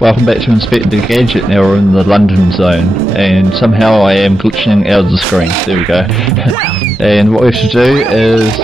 Welcome back to Inspector Gadget. Now we're in the London zone, and somehow I am glitching out of the screen. There we go. and what we should do is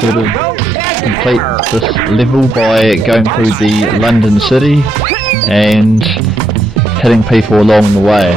sort of complete this level by going through the London city and hitting people along the way.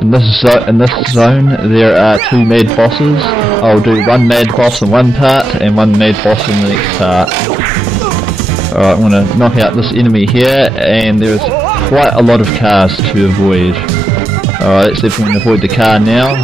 In this, in this zone there are two mad bosses. I'll do one mad boss in one part and one mad boss in the next part. Alright, I'm to knock out this enemy here, and there's quite a lot of cars to avoid. Alright, let's see if we can avoid the car now.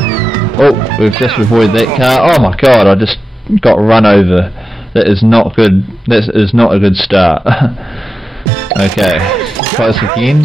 Oh, we've just avoided that car. Oh my god, I just got run over. That is not good. That is not a good start. okay, close again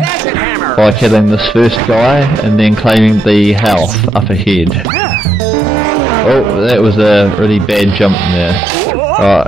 by killing this first guy and then claiming the health up ahead. Oh, that was a really bad jump there. Right,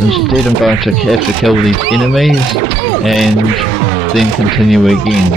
instead I'm going to have to kill these enemies and then continue again.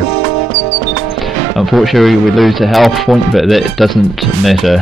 Unfortunately we lose a health point but that doesn't matter.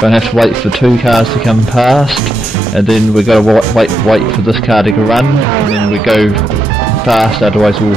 Gonna have to wait for two cars to come past and then we gotta wait wait for this car to run and then we go fast otherwise we'll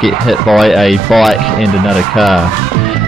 get hit by a bike and another car.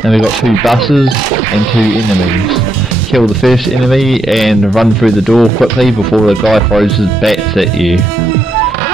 And we've got two buses and two enemies kill the first enemy and run through the door quickly before the guy throws his bats at you.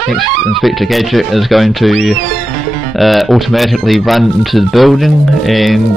Next, Inspector Gadget is going to uh, automatically run into the building and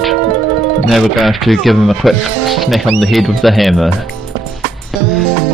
now we're going to give him a quick smack on the head with the hammer.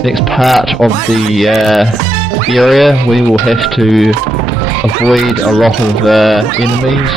Next part of the uh, area we will have to avoid a lot of uh, enemies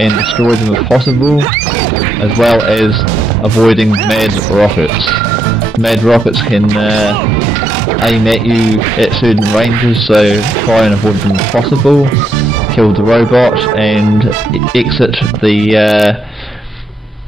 and destroy them if possible as well as avoiding med rockets. Med rockets can uh, aim at you at certain ranges, so try and avoid them if possible. Kill the robot and exit the uh,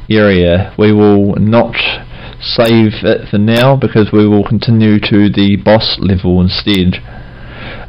area. We will not save it for now because we will continue to the boss level instead.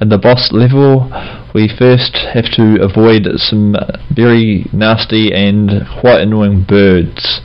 In the boss level we first have to avoid some very nasty and quite annoying birds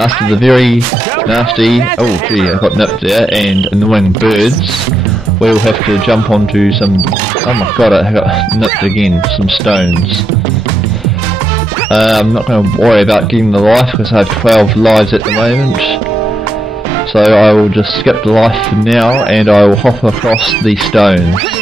after the very nasty, oh gee, I got nipped there, and annoying birds, we'll have to jump onto some, oh my god, I got nipped again, some stones. Uh, I'm not going to worry about getting the life because I have 12 lives at the moment. So I will just skip the life for now and I will hop across the stones.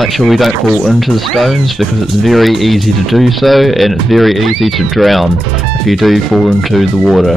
Make sure we don't fall into the stones because it's very easy to do so and it's very easy to drown if you do fall into the water.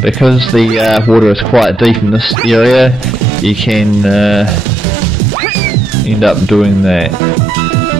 Because the uh, water is quite deep in this area, you can uh, end up doing that.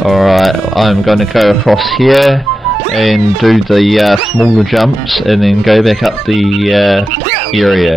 Alright, I'm going to go across here and do the uh, smaller jumps and then go back up the uh, area.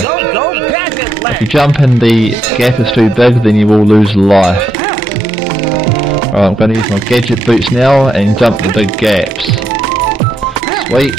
If you jump and the gap is too big, then you will lose life. Alright, I'm going to use my gadget boots now and jump the big gaps. Sweet.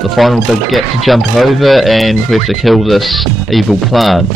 The final big gap to jump over and we have to kill this evil plant.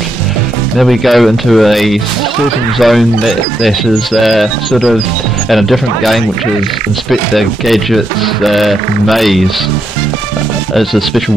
Then we go into a certain zone that, that is uh, sort of in a different game which is Inspector Gadget's uh, Maze. It's a special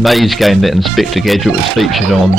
maze game that Inspector Gadget was featured on.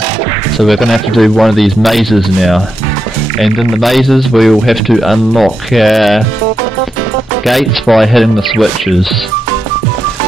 So we're going to have to do one of these mazes now. And in the mazes we will have to unlock uh, gates by hitting the switches.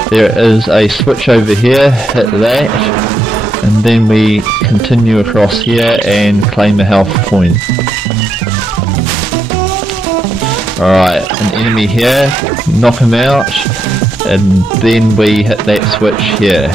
There is a switch over here, hit that, and then we continue across here and claim a health point. Alright, an enemy here, knock him out, and then we hit that switch here.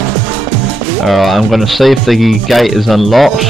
Alright, I'm going to see if the gate is unlocked.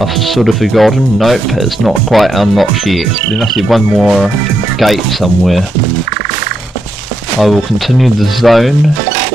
I've sort of forgotten. Nope, it's not quite unlocked yet. There must be one more gate somewhere. I will continue the zone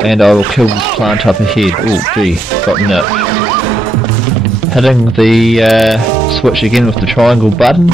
and I will kill this plant up ahead. Oh gee, got nipped. Hitting the uh, switch again with the triangle button.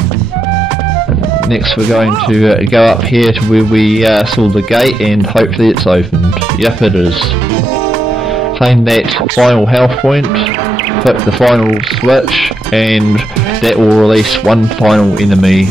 Next we're going to uh, go up here to where we uh, saw the gate and hopefully it's opened. Yep it is claim that final health point, click the final switch, and that will release one final enemy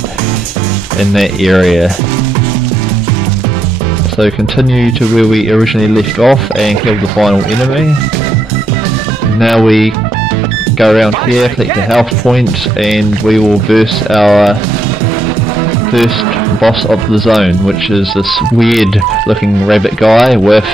in that area. So continue to where we originally left off and kill the final enemy. Now we go around here, collect the health points, and we will verse our first boss of the zone, which is this weird looking rabbit guy with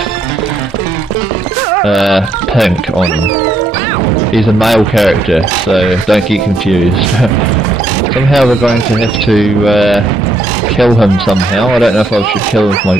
uh, pink on him. He's a male character, so don't get confused. somehow we're going to have to uh, kill him somehow. I don't know if I should kill him with my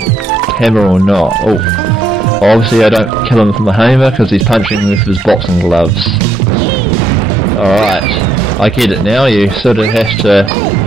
hammer or not. Oh, obviously I don't kill him with my hammer because he's punching with his boxing gloves. Alright, I get it now. You sort of have to...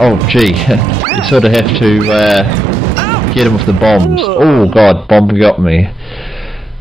Oh, gee. you sort of have to uh, get him with the bombs. Oh god, bomb got me.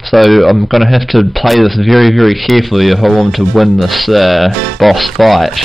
So I'm going to have to play this very very carefully if I want to win this uh, boss fight.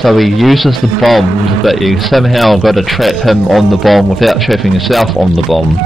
So he uses the bombs but you somehow got to trap him on the bomb without trapping yourself on the bomb.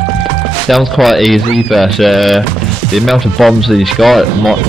Sounds quite easy but uh, the amount of bombs that he's got might,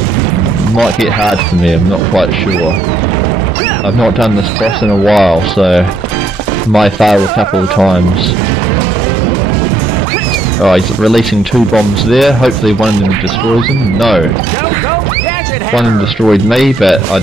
might get hard for me, I'm not quite sure. I've not done this boss in a while so might fail a couple of times. Oh, he's releasing two bombs there. Hopefully one of them destroys him. No. One of them destroyed me, but I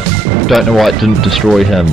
don't know why it didn't destroy him.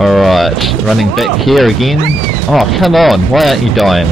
Alright, running back here again. Oh, come on. Why aren't you dying?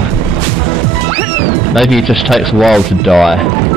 Maybe it just takes a while to die.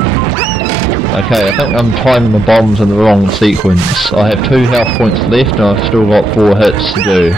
Okay, I think I'm timing the bombs in the wrong sequence. I have two health points left and I've still got four hits to do.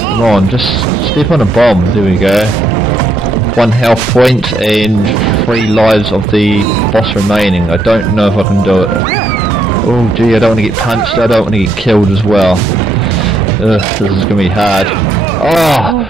Come on, just Step on a bomb, there we go. One health point and three lives of the boss remaining. I don't know if I can do it. Oh gee, I don't want to get punched, I don't want to get killed as well. Ugh, this is going to be hard. Oh!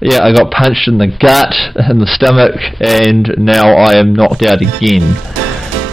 Yeah, I got punched in the gut, in the stomach, and now I am knocked out again.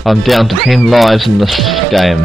I'm down to 10 lives in this game.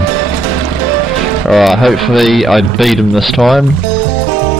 Alright, hopefully I beat him this time.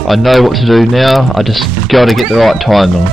I know what to do now, I just gotta get the right timing.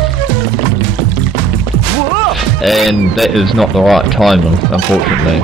And that is not the right timing, unfortunately.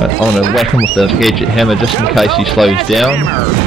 But I'm gonna whack him with the gadget hammer just in case he slows down.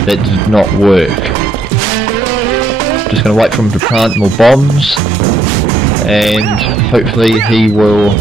That did not work. Just gonna wait for him to plant more bombs and hopefully he will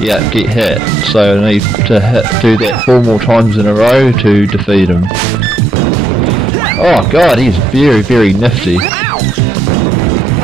yeah, get hit. So I need to hit, do that four more times in a row to defeat him. Oh god, he's very, very nifty.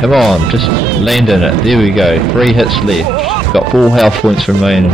Come on, just land in it. There we go. Three hits left. Got four health points remaining.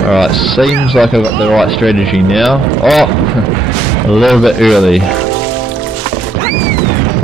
Alright, seems like I've got the right strategy now. Oh, a little bit early.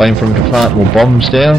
Him to plant more bombs down.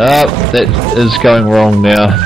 Oh, that is going wrong now.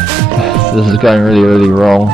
This is going really, really wrong.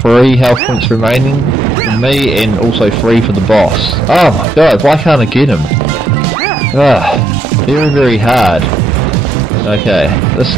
Three health points remaining for me and also three for the boss. Oh my god, why can't I get him? Ah, very very hard. Okay, this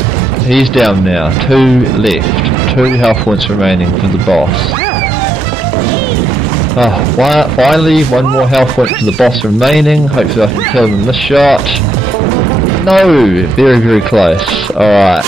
he's down now. Two left. Two health points remaining for the boss. Ah, oh, finally one more health point for the boss remaining. Hopefully I can kill him in this shot. No! Very very close. Alright.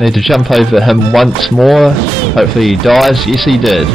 Need to jump over him once more. Hopefully he dies. Yes he did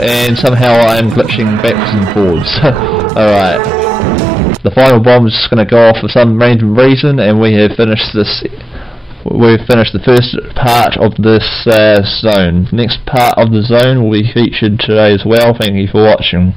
and somehow I am glitching backwards and forwards. Alright. The final bomb is just going to go off for some random reason and we have finished this we've finished the first part of this uh, zone. Next part of the zone will be featured today as well. Thank you for watching.